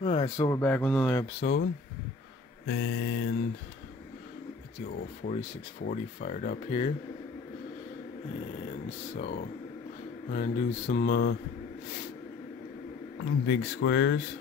Alright, so we're back with another episode. And get the old 4640 fired up here. And so I'm gonna do some uh, big squares.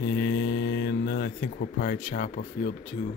And I think we'll probably chop a field too.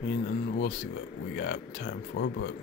I mean, and we'll see what we got time for, but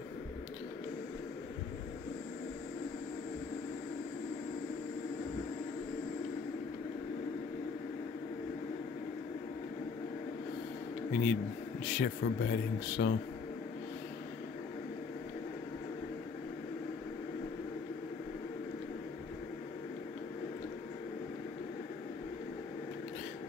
we need shit for bedding, so.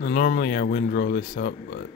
Now, normally I windrow this up, but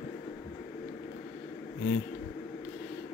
eh.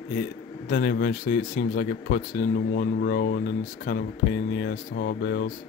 It then eventually it seems like it puts it into one row, and then it's kind of a pain in the ass to haul bales.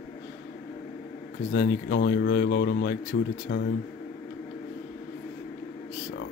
Cause then you can only really load them like two at a time. So.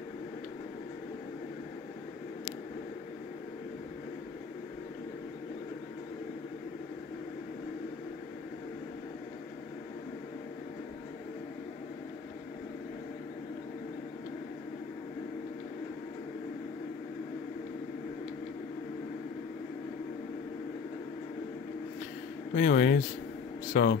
Anyways, so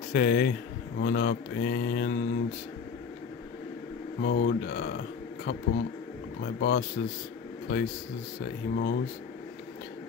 today I went up and mowed uh, a couple of my boss's places that he mows.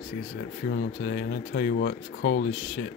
See, he's at a funeral today, and I tell you what, it's cold as shit.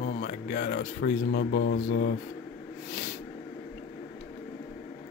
Oh my god, I was freezing my balls off.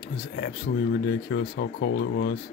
It was absolutely ridiculous how cold it was.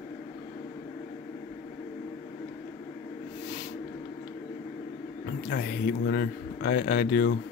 I hate winter. I, I do.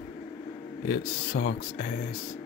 It sucks ass.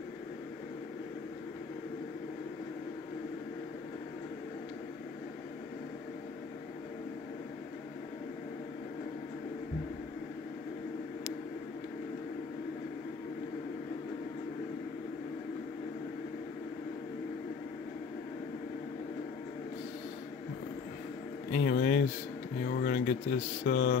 Anyways, yeah, we're gonna get this uh,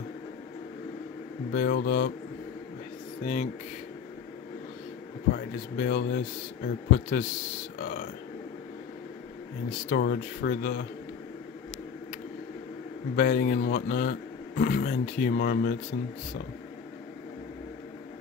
baled up. I think we'll probably just bale this or put this uh, in storage for the bedding and whatnot and TMR medicine. So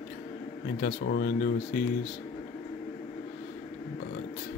I think that's what we're gonna do with these. But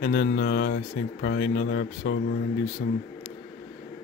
And then uh, I think probably another episode we're gonna do some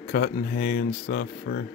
cutting hay and stuff for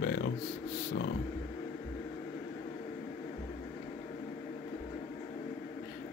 bales. So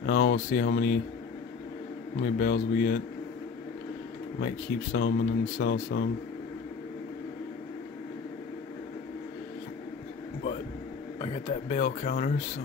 now we'll see how many how many bales we get. Might keep some and then sell some. But I got that bale counter, so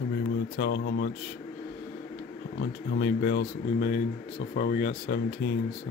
I'll be able to tell how much much how many bales we made? So far we got 17 so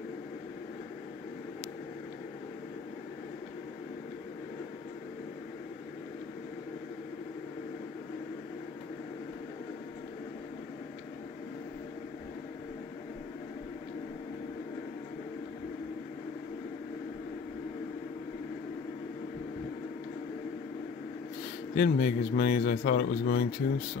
Didn't make as many as I thought it was going to, so.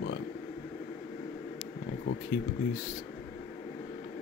But I think we'll keep at least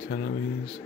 10 of these.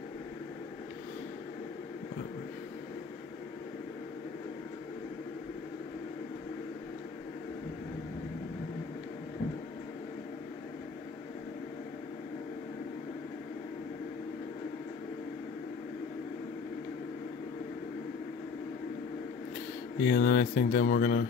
Think then we're gonna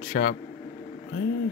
chop. Eh,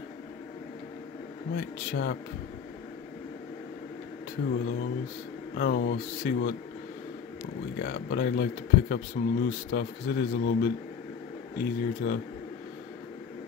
might chop two of those. I don't know. We'll see what what we got, but I'd like to pick up some loose stuff because it is a little bit easier to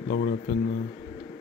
load up in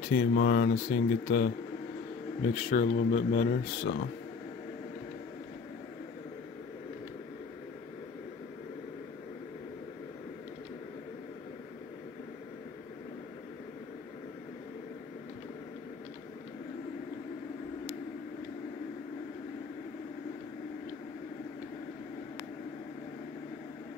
the TMR honestly and get the mixture a little bit better. So.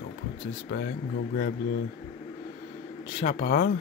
Go put this back and go grab the chopper.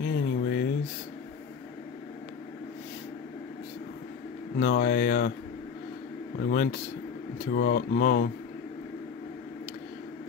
Anyways. No, I, uh, I went to go out mow,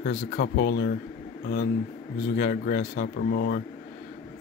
there's a cup holder on, because we got a grasshopper mower,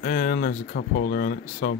and there's a cup holder on it, so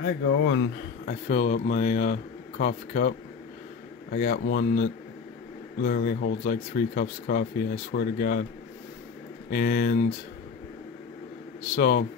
I go and I fill up my, uh, coffee cup. I got one that literally holds like three cups of coffee, I swear to God. And, so,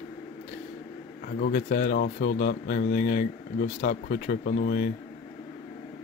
I go get that all filled up, everything. I, go stop QuikTrip on the way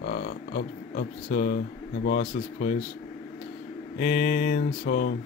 uh, up up to my boss's place, and so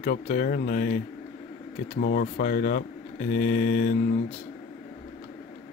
go up there and I get the mower fired up and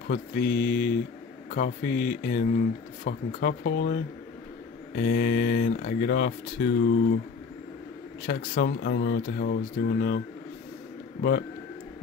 put the coffee in the fucking cup holder, and I get off to check some. I don't remember what the hell I was doing now, but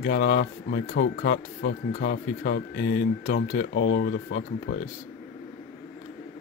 got off, my coat caught the fucking coffee cup and dumped it all over the fucking place.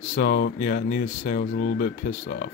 So, yeah, needless to say, I was a little bit pissed off.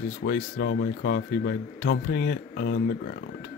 Just wasted all my coffee by dumping it on the ground.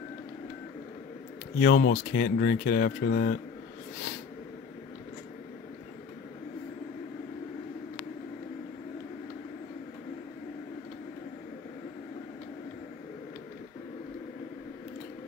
You almost can't drink it after that.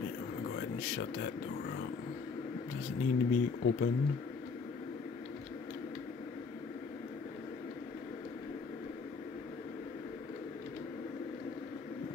Yeah, I'm gonna go ahead and shut that door out. Doesn't need to be open.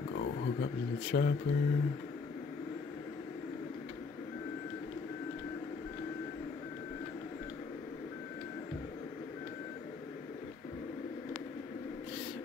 Go hook up to the chopper.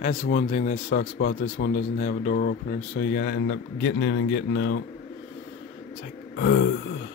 That's one thing that sucks about this one doesn't have a door opener, so you gotta end up getting in and getting out. It's like, ugh.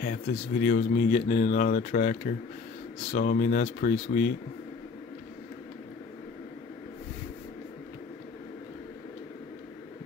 Half this video is me getting in and out of the tractor. So, I mean, that's pretty sweet.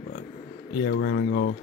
But, yeah, we're gonna go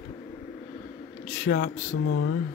chop some more.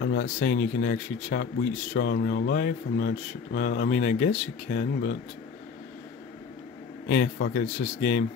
I'm not saying you can actually chop wheat straw in real life. I'm not sure. Well, I mean, I guess you can, but. Eh, fuck it. It's just a game.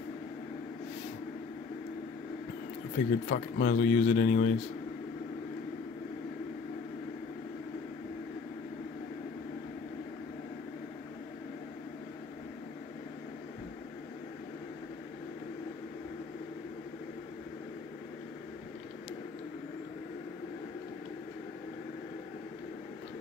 I figured, fuck it. Might as well use it anyways.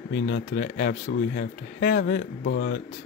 I mean, not that I absolutely have to have it, but,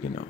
you know.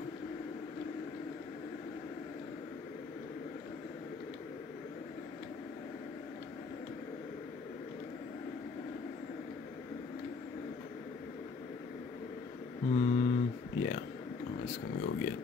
Hmm, yeah. I'm just gonna go get.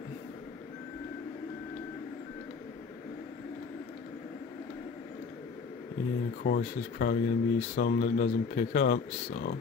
And of course, there's probably gonna be some that doesn't pick up, so.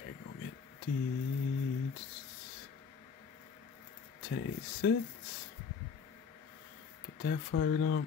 Okay, go get these. 1086. Get that fired up.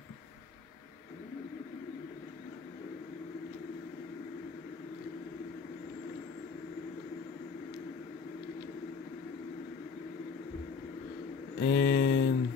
And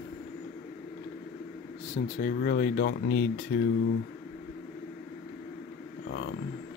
since we really don't need to um,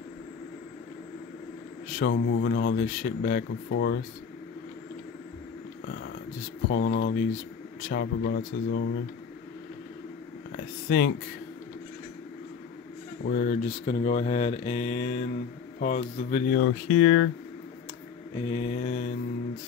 show moving all this shit back and forth, pulling all these chopper boxes over, I think we're just gonna go ahead and pause the video here and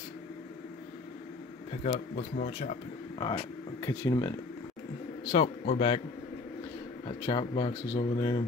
pick up with more chopping. Alright, I'll catch you in a minute. So, we're back. Got chop boxes over there.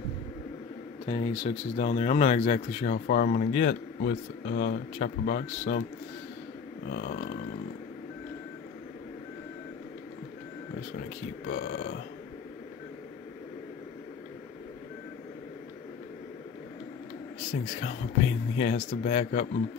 1086 is down there. I'm not exactly sure how far I'm to get with uh, chopper box, so... Um, I'm just to keep... Uh, this thing's kind of a pain in the ass to back up and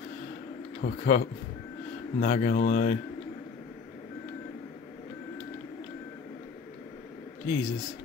hook up. I'm not gonna lie. Jesus.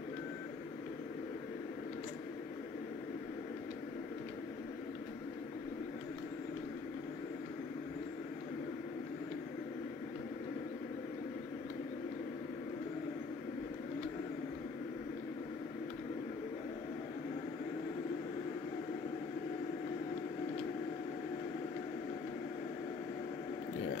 Yeah,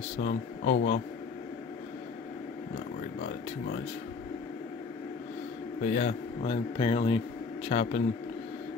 gonna some. Oh well. I'm not worried about it too much. But yeah, apparently chopping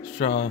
straw,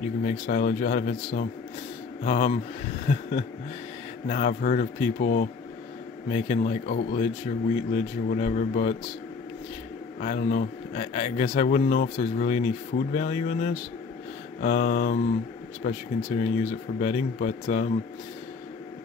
you can make silage out of it. So, um, now I've heard of people making like oatlage or wheatlage or whatever, but I don't know. I, I guess I wouldn't know if there's really any food value in this, um, especially considering you use it for bedding. But um,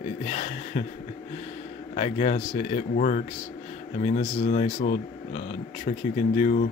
I guess it, it, works. I mean, this is a nice little uh, trick you can do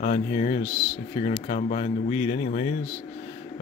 on here. Is if you're gonna combine the weed, anyways.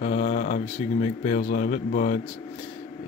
Uh, obviously, you can make bales out of it, but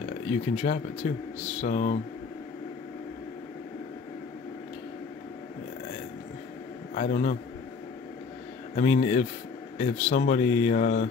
uh, you can trap it too. So. I don't know. I mean, if if somebody uh,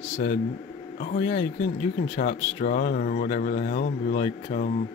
said, "Oh yeah, you can you can chop straw or whatever the hell," be like, um,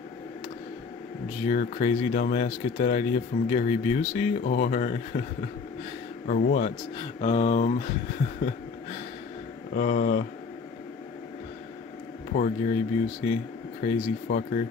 "Did your crazy dumbass get that idea from Gary Busey or or what?" Um, uh, poor Gary Busey, crazy fucker.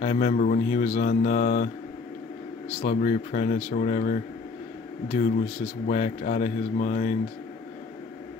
I remember when he was on. Uh, Celebrity Apprentice or whatever, dude was just whacked out of his mind.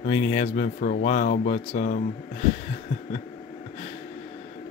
I mean, he has been for a while, but um,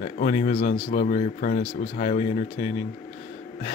when he was on Celebrity Apprentice, it was highly entertaining.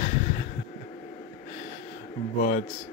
but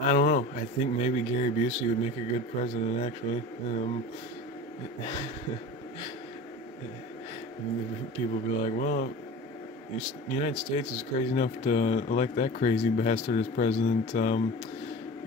I don't know. I think maybe Gary Busey would make a good president, actually. Um, people be like, well, the United States is crazy enough to elect that crazy bastard as president. Um,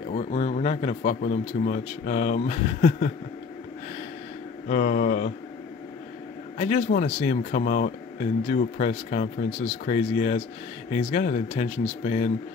we're, we're, we're not gonna fuck with him too much. Um, uh, I just want to see him come out and do a press conference as crazy as, and he's got an attention span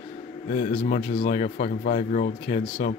as much as like a fucking five year old kid. So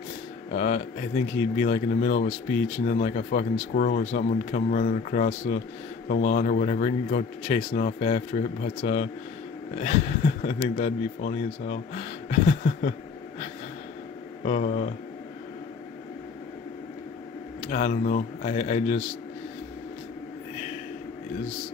uh, I think he'd be like in the middle of a speech, and then like a fucking squirrel or something would come running across the the lawn or whatever and go chasing off after it. But uh, I think that'd be funny as hell. uh, I don't know. I I just is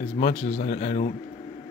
as much as I, I don't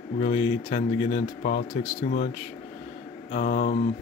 really tend to get into politics too much, um,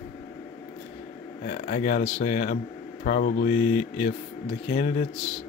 I, I gotta say I'm probably if the candidates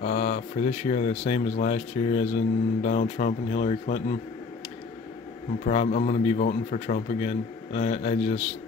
uh, for this year are the same as last year, as in Donald Trump and Hillary Clinton. I'm prob- I'm gonna be voting for Trump again. I, I just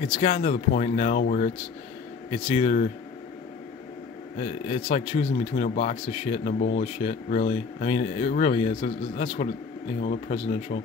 it's gotten to the point now where it's it's either it's like choosing between a box of shit and a bowl of shit. Really, I mean, it really is. That's what it, you know. The presidential,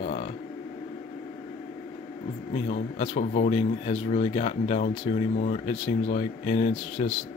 uh, you know, that's what voting has really gotten down to anymore. It seems like, and it's just,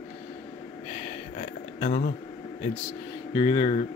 I, I don't know. It's you're either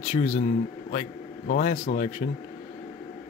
choosing like the last election.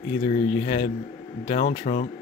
Either you had Donald Trump,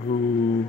who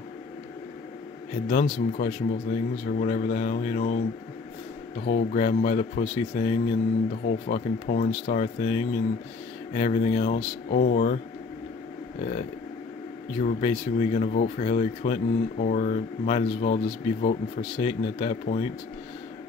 had done some questionable things or whatever the hell, you know, the whole grab him by the pussy thing and the whole fucking porn star thing and and everything else, or uh, you were basically going to vote for Hillary Clinton, or might as well just be voting for Satan at that point.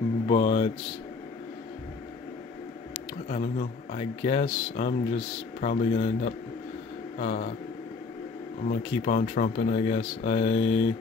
But I don't know. I guess I'm just probably going to end up. Uh, I'm to keep on trumping, I guess. I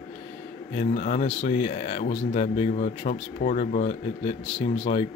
and honestly, I wasn't that big of a Trump supporter, but it, it seems like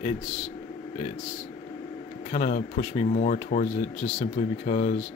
it's it's kind of pushed me more towards it just simply because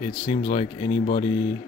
it seems like anybody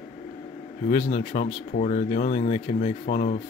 who isn't a Trump supporter, the only thing they can make fun of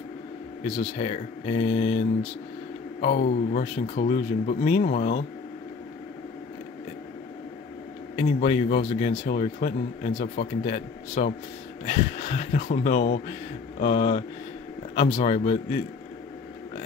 is his hair and oh, Russian collusion. But meanwhile, anybody who goes against Hillary Clinton ends up fucking dead. So I don't know. Uh, I'm sorry, but it,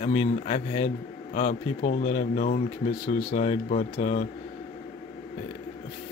I mean, I've had uh, people that I've known commit suicide, but uh,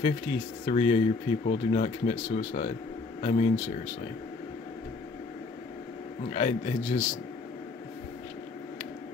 53 of your people do not commit suicide. I mean, seriously. I just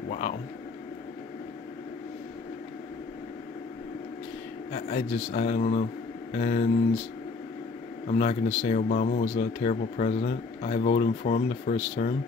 wow. I just I don't know, and I'm not gonna say Obama was a terrible president. I voted for him the first term,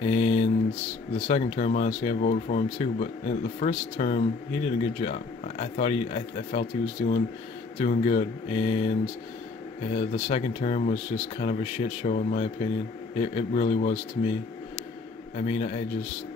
and the second term, honestly, I voted for him too. But the first term, he did a good job. I, I thought he, I, I, felt he was doing, doing good, and uh, the second term was just kind of a shit show in my opinion. It, it really was to me. I mean, I just,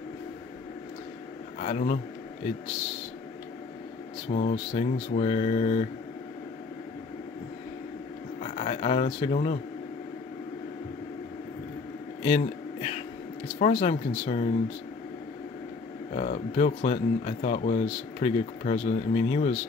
I don't know. It's it's one of those things where I, honestly don't know. And as far as I'm concerned, uh, Bill Clinton I thought was a pretty good president. I mean, he was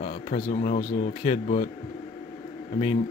uh, president when I was a little kid, but I mean,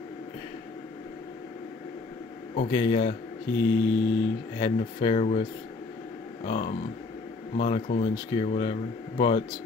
okay, yeah, he had an affair with um, Monica Lewinsky or whatever, but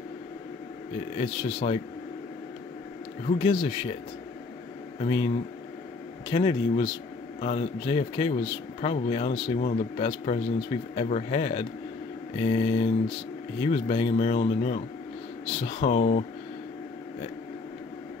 it's just like, who gives a shit? I mean, Kennedy was, on JFK was probably honestly one of the best presidents we've ever had, and he was banging Marilyn Monroe. So,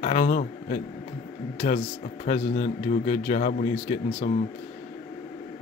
I don't know. It, does a president do a good job when he's getting some,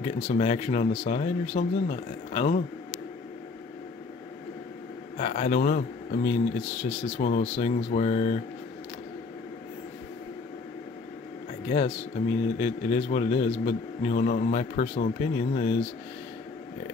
getting some action on the side or something? I, I don't know. I, I don't know. I mean, it's just it's one of those things where I guess I mean it, it is what it is. But you know, my personal opinion is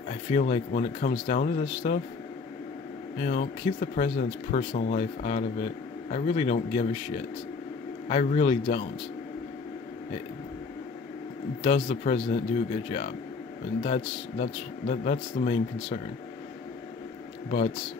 I feel like when it comes down to this stuff, you know, keep the president's personal life out of it. I really don't give a shit. I really don't. It, does the president do a good job? And that's that's that, that's the main concern. But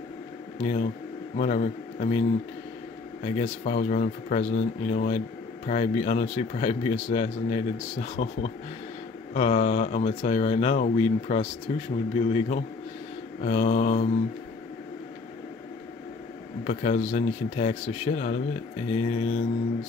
you know, whatever. I mean, I guess if I was running for president, you know, I'd probably be honestly probably be assassinated. So uh, I'm gonna tell you right now, weed and prostitution would be legal. Um, because then you can tax the shit out of it and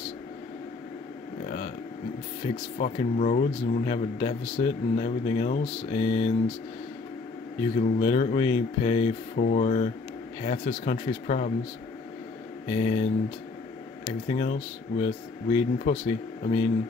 uh, fix fucking roads and won't have a deficit and everything else and you can literally pay for half this country's problems and everything else with weed and pussy. I mean,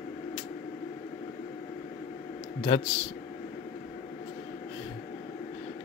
that's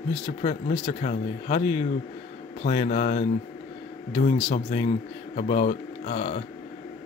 Mr. Pre- Mr. Conley, how do you plan on doing something about uh,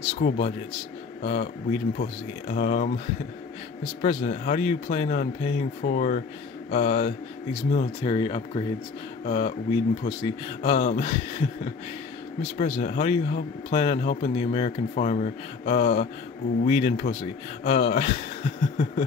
school budgets, uh, weed and pussy? Um, Mr. President, how do you plan on paying for uh, these military upgrades, uh, weed and pussy? Um, Mr. President, how do you help, plan on helping the American farmer, uh, weed and pussy? Uh,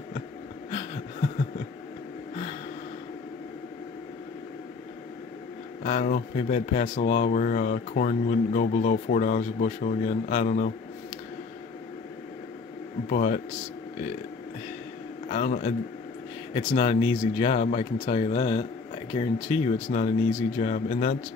I don't know. Maybe I'd pass a law where uh, corn wouldn't go below four dollars a bushel again. I don't know. But it, I don't know. It's not an easy job. I can tell you that. I guarantee you, it's not an easy job. And that's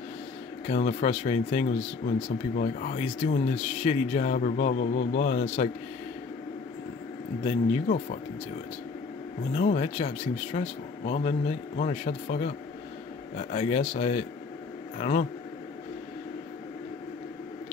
kind of the frustrating thing was when some people like, "Oh, he's doing this shitty job," or blah blah blah blah. And it's like, then you go fucking do it. Well, no, that job seems stressful. Well, then you want to shut the fuck up. I guess I, I don't know.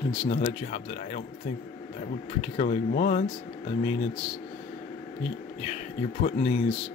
It's not a job that I don't think I would particularly want. I mean, it's you're putting these,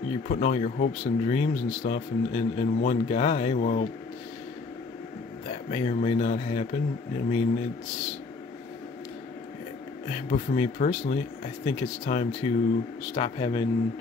you're putting all your hopes and dreams and stuff in, in, in one guy. Well, may or may not happen. I mean, it's. But for me personally, I think it's time to stop having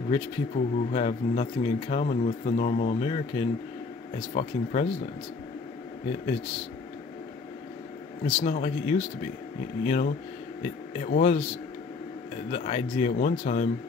rich people who have nothing in common with the normal American as fucking president. It, it's it's not like it used to be. You, you know, it it was the idea at one time,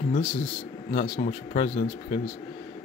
and this is not so much for presidents because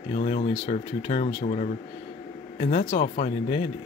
you know they only serve two terms or whatever, and that's all fine and dandy.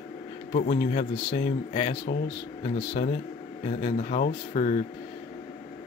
But when you have the same assholes in the Senate and in the House for,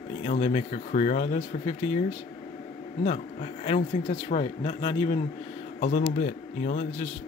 you know, they make a career out of this for 50 years, no, I, I don't think that's right. Not not even a little bit. You know, it's just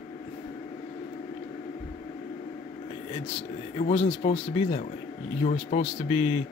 it's it wasn't supposed to be that way. You were supposed to be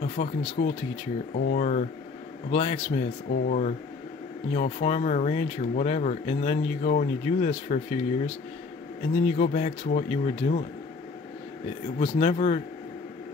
a fucking school teacher or a blacksmith or you know a farmer, a rancher, whatever. And then you go and you do this for a few years, and then you go back to what you were doing. It, it was never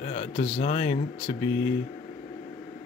uh, designed to be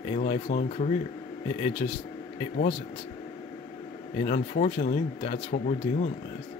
a lifelong career. It, it just it wasn't. And unfortunately, that's what we're dealing with.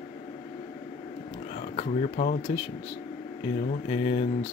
Uh, career politicians, you know, and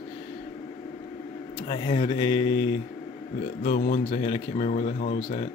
I had a the, the ones I had. I can't remember where the hell I was at.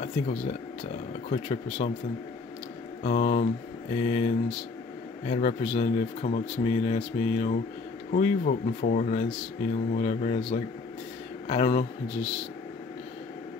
I think I was at uh, QuikTrip or something. Um, and I had a representative come up to me and ask me, you know, who are you voting for? And I was, you know, whatever. I was like, I don't know. I just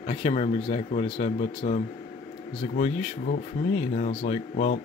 I can't remember exactly what I said, but um, he's like, "Well, you should vote for me." And I was like, "Well,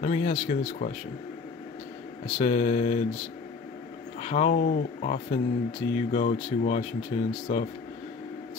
let me ask you this question." I said, "How often do you go to Washington and stuff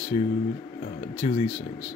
to uh, do these things?"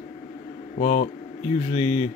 Well, usually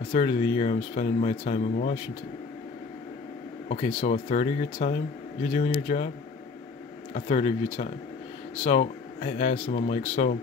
a third of the year I'm spending my time in Washington. Okay, so a third of your time you're doing your job? A third of your time. So I asked him, I'm like, so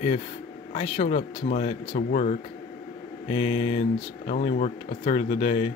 if I showed up to my to work and I only worked a third of the day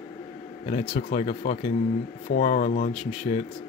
and I took like a fucking four hour lunch and shit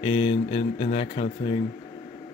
and and, and that kind of thing,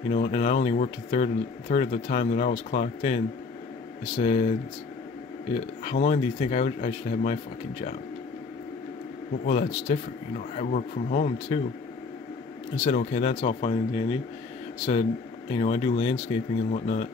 you know, and I only worked a third of, third of the time that I was clocked in. I said, "How long do you think I would I should have my fucking job?" Well, that's different, you know. I work from home too. I said, "Okay, that's all fine and dandy." I said, you know, I do landscaping and whatnot.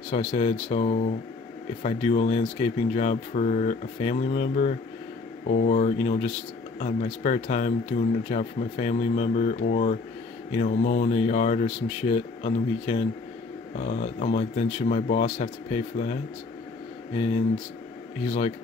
So I said, so if I do a landscaping job for a family member, or you know, just on my spare time doing a job for my family member, or you know, mowing a yard or some shit on the weekend, uh, I'm like, then should my boss have to pay for that? And he's like,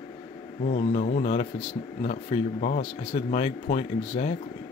well, no, not if it's not for your boss. I said, my point exactly.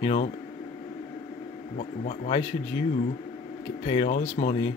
You know, wh- why should you get paid all this money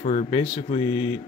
for basically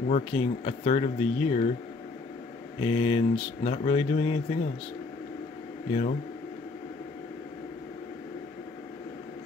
working a third of the year and not really doing anything else? You know?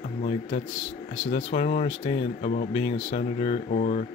I'm like, that's, I said, that's what I don't understand about being a senator or,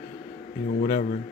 you know, whatever.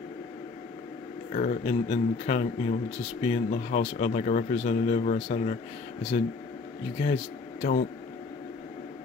Or, and, and kind of, you know, just being in the House, or like a representative or a senator. I said, you guys don't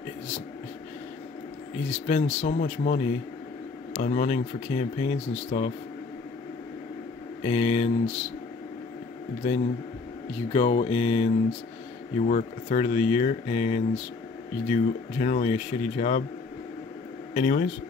is you spend so much money on running for campaigns and stuff. And then you go and you work a third of the year and you do generally a shitty job anyways.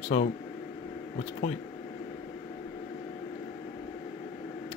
So what's the point?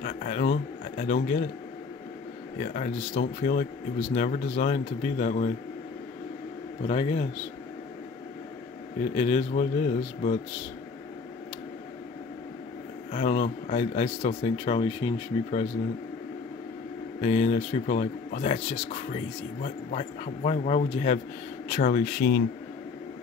I, I don't know. I, I don't get it. Yeah, I just don't feel like it was never designed to be that way. But I guess. It, it is what it is, but I don't know. I, I still think Charlie Sheen should be president. And there's people like, oh, that's just crazy. Why, why, why, why would you have Charlie Sheen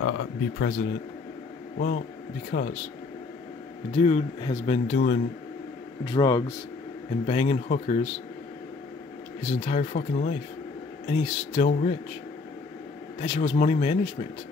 uh, be president? Well, because the dude has been doing drugs and banging hookers his entire fucking life. And he's still rich. That shows money management.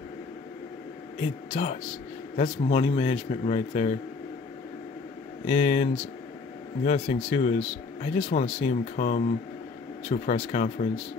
It does. That's money management right there. And the other thing too is I just want to see him come to a press conference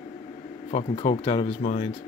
fucking coked out of his mind.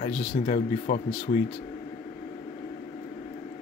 I just think that would be fucking sweet.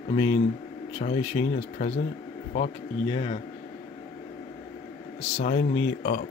I mean, Charlie Sheen as president? Fuck yeah. Sign me up.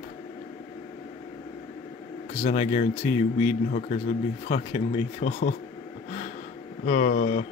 Because then I guarantee you, weed and hookers would be fucking legal. uh,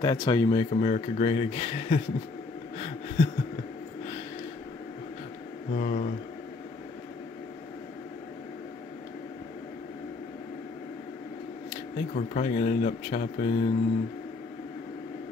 that's how you make America great again. I think we're probably going to end up chopping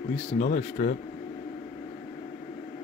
at least another strip.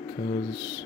Because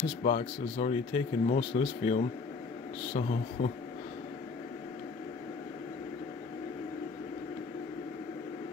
this box has already taken most of this field. So...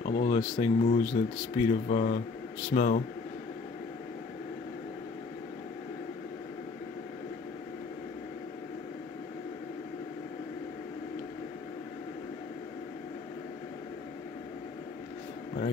Although this thing moves at the speed of uh, smell.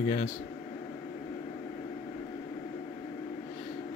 Guess.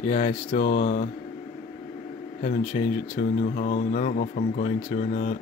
Yeah, I still uh, haven't changed it to a New Holland. I don't know if I'm going to or not.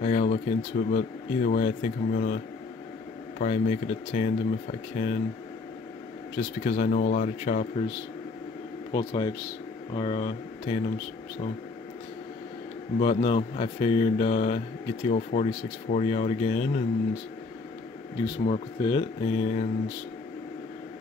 I gotta look into it, but either way, I think I'm gonna probably make it a tandem if I can. Just because I know a lot of choppers, pull types are uh, tandems, so. But no, I figured uh, get the old 4640 out again and do some work with it and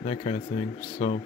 that kind of thing. So.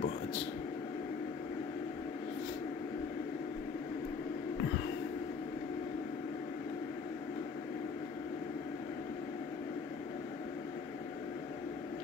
But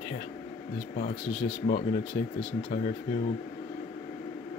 yeah, this box is just about gonna take this entire field.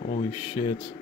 Holy shit.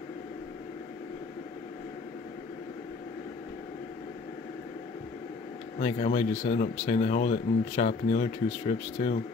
I think I might just end up saying the hell with it and chopping the other two strips too.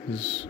Because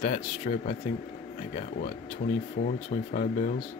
that strip, I think I got what, 24, 25 bales?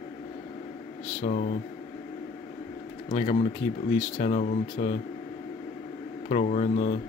So, I think I'm going to keep at least 10 of them to put over in the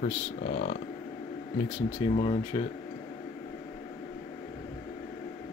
first uh, mixing TMR and shit.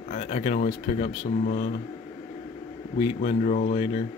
I, I can always pick up some uh, wheat windrow later.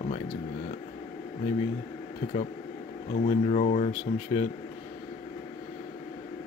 I might do that. Maybe pick up a windrow or some shit.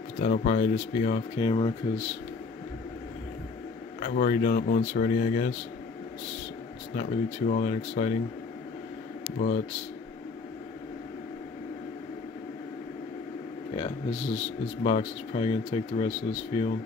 But that'll probably just be off camera because I've already done it once already, I guess. It's, it's not really too all that exciting. But yeah, this is this box is probably gonna take the rest of this field.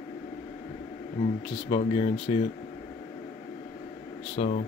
I'm just about guarantee it. So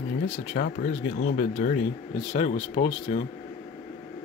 I guess the chopper is getting a little bit dirty. It said it was supposed to.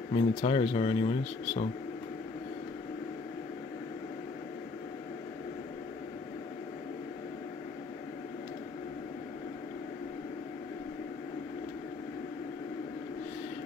I mean, the tires are anyways, so.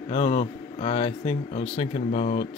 I don't know. I think I was thinking about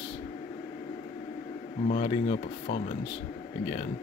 modding up a Cummins again,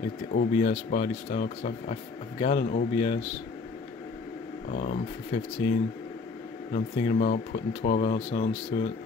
like the OBS body style, because I've, I've I've got an OBS um, for 15, And I'm thinking about putting 12 out sounds to it.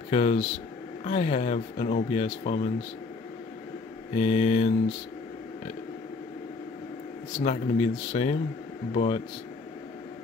Because I have an OBS Cummins. And it's not going to be the same, but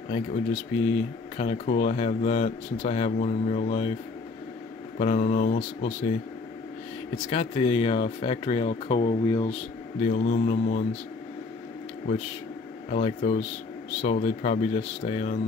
I think it would just be kind of cool to have that since I have one in real life. But I don't know, we'll, we'll see. It's got the uh, factory Alcoa wheels, the aluminum ones, which I like those, so they'd probably just stay on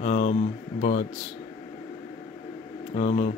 there. Um, but I don't know.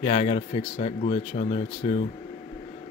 Yeah, I gotta fix that glitch on there too.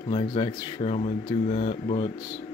I'm not exactly sure I'm gonna do that, but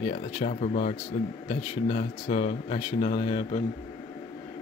yeah, the chopper box that, should not uh, that should not happen.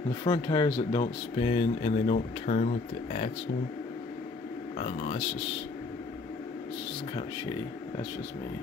And the front tires that don't spin and they don't turn with the axle, I don't know. It's just it's just kind of shitty. That's just me.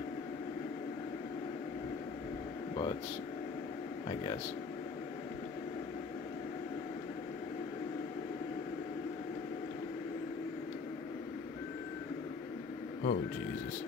But I guess. Oh, Jesus.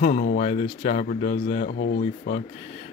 I don't know why this chopper does that. Holy fuck.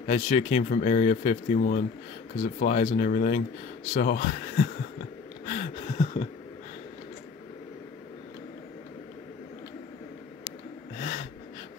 That shit came from Area 51 because it flies and everything. So.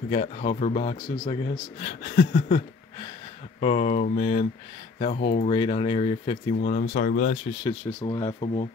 we got hover boxes, I guess. oh, man that whole raid on Area 51. I'm sorry, but that just shit's just laughable.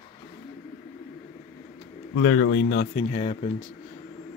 Literally nothing happens.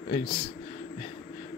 It's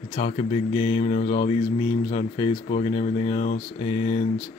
they talk a big game, and there was all these memes on Facebook and everything else, and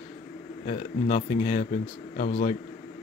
uh, nothing happens. I was like,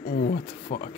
what the fuck?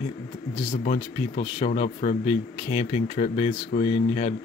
It, just a bunch of people showed up for a big camping trip, basically, and you had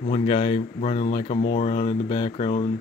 one guy running like a moron in the background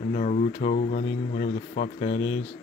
a Naruto running, whatever the fuck that is.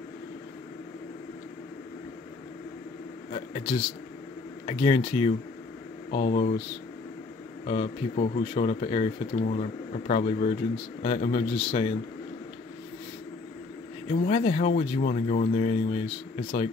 I, I just, I guarantee you, all those uh, people who showed up at Area 51 are, are probably virgins. I, I'm just saying. And why the hell would you want to go in there anyways? It's like,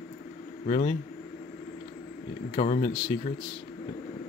really? Government secrets?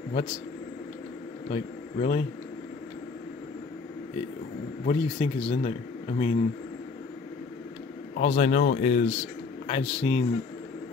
What? Like, really? what do you think is in there? I mean, all I know is I've seen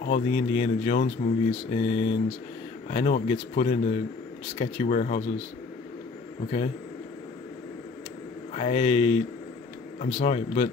all the Indiana Jones movies, and I know it gets put into sketchy warehouses. Okay. I, I'm sorry, but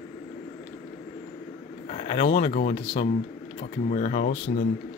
I don't want to go into some fucking warehouse and then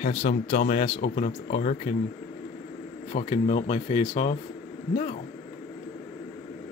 have some dumbass open up the ark and fucking melt my face off. No.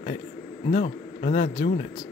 I, no. I'm not doing it.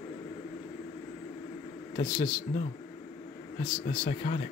That's just no. That's that's psychotic.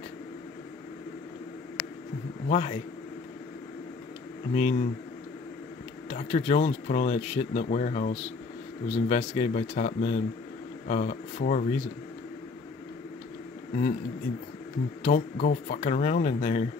Why? I mean, Dr. Jones put all that shit in that warehouse. It was investigated by top men uh, for a reason. don't go fucking around in there.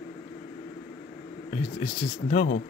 It's, it's just no.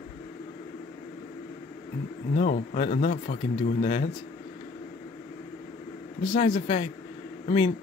No, I'm not fucking doing that. Besides the fact, I mean,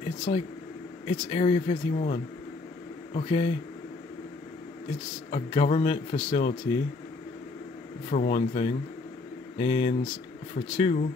it's like, it's Area 51. Okay? It's a government facility, for one thing. And for two,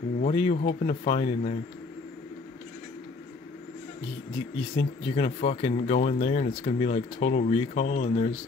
what are you hoping to find in there? You, you think you're gonna fucking go in there and it's gonna be like total recall and there's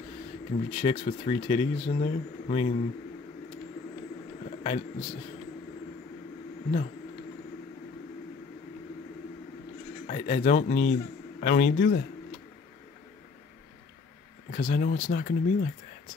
gonna be chicks with three titties in there? I mean, I. No. I, I don't need I don't need to do that. Because I know it's not going to be like that.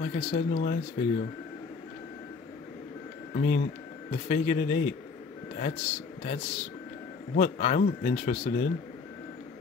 Like I said in the last video. I mean, the fake it at 8. That's that's what I'm interested in.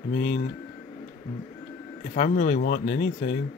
I mean, if I'm really wanting anything,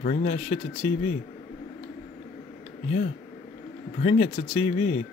bring that shit to TV. Yeah. Bring it to TV.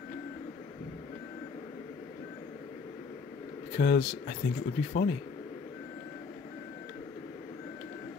because I think it would be funny.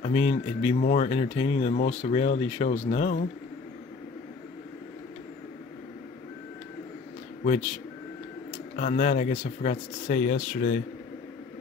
I mean, it'd be more entertaining than most of reality shows now. Which, on that, I guess I forgot to say yesterday.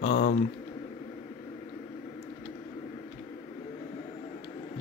Um,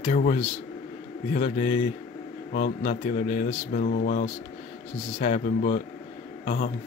there was the other day. Well, not the other day. This has been a little while since this happened, but um,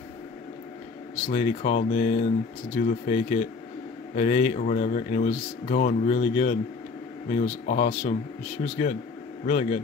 this lady called in to do the fake it at 8 or whatever, and it was going really good. I mean, it was awesome. She was good, really good.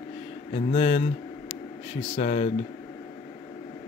And then she said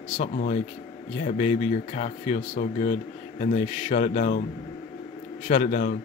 something like, Yeah, baby, your cock feels so good. And they shut it down. Shut it down.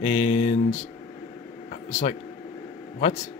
And it's like, What?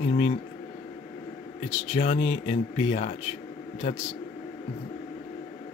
You mean it's Johnny and Biatch? That's.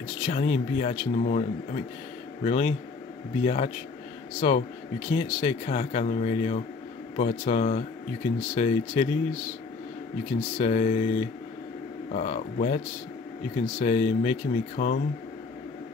It's Johnny and Biatch in the morning. I mean, really? Biatch? So, you can't say cock on the radio, but uh, you can say titties, you can say uh, wet, you can say making me come,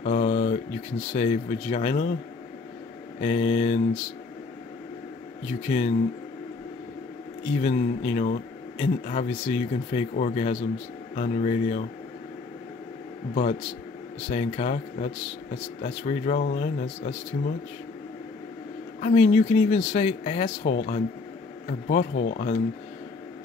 uh, you can say vagina, and you can even, you know, and obviously you can fake orgasms on the radio. But saying cock, that's that's that's where you draw the line. That's that's too much. I mean, you can even say asshole on or butthole on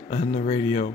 on the radio.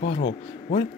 Butthole. What?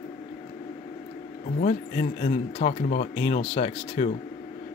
What? And and talking about anal sex too.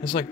It's like,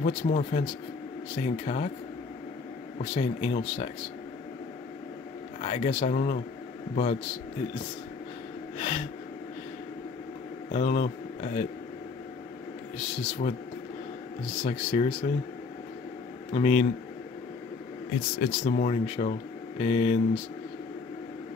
what's more offensive, saying cock, or saying anal sex? I guess I don't know, but it's. I don't know. I, it's just what. It's like seriously. I mean, it's it's the morning show, and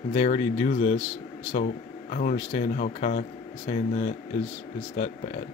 they already do this, so I don't understand how cock saying that is is that bad.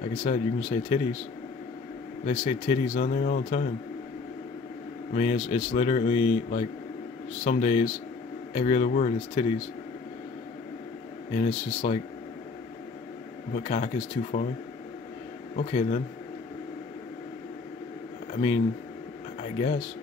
Like I said, you can say titties. They say titties on there all the time. I mean, it's it's literally like some days, every other word is titties, and it's just like, but cock is too far. Okay then. I mean, I guess.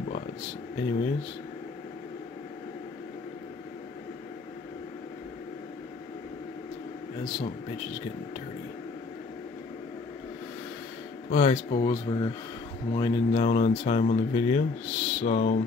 But, anyways. And some bitch is getting dirty. Well, I suppose we're winding down on time on the video, so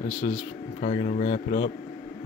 this is probably gonna wrap it up.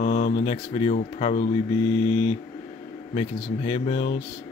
Um, the next video will probably be making some hay bales.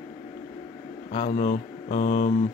I don't know. Um,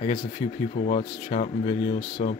I guess a few people watch chopping videos, so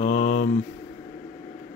um,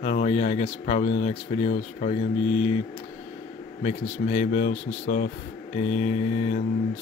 I don't know. Yeah, I guess probably the next video is probably gonna be making some hay bales and stuff, and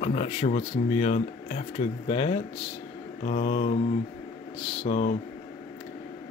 I'm not sure what's gonna be on after that. Um, so,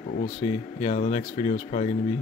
but we'll see. Yeah, the next video is probably gonna be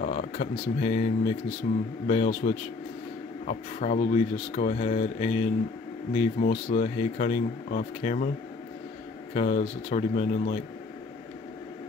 uh, cutting some hay and making some bales, which I'll probably just go ahead and leave most of the hay cutting off camera because it's already been in like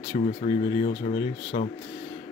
two or three videos already. So,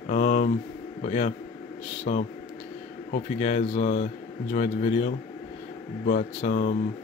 um, but yeah, so hope you guys uh, enjoyed the video. But um,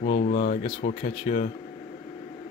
we'll uh, I guess we'll catch you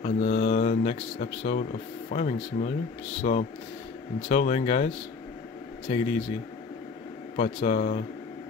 on the next episode of Farming Simulator. So. Until then, guys, take it easy. But, uh,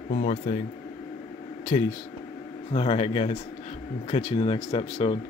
one more thing. Titties. Alright, guys. We'll catch you in the next episode.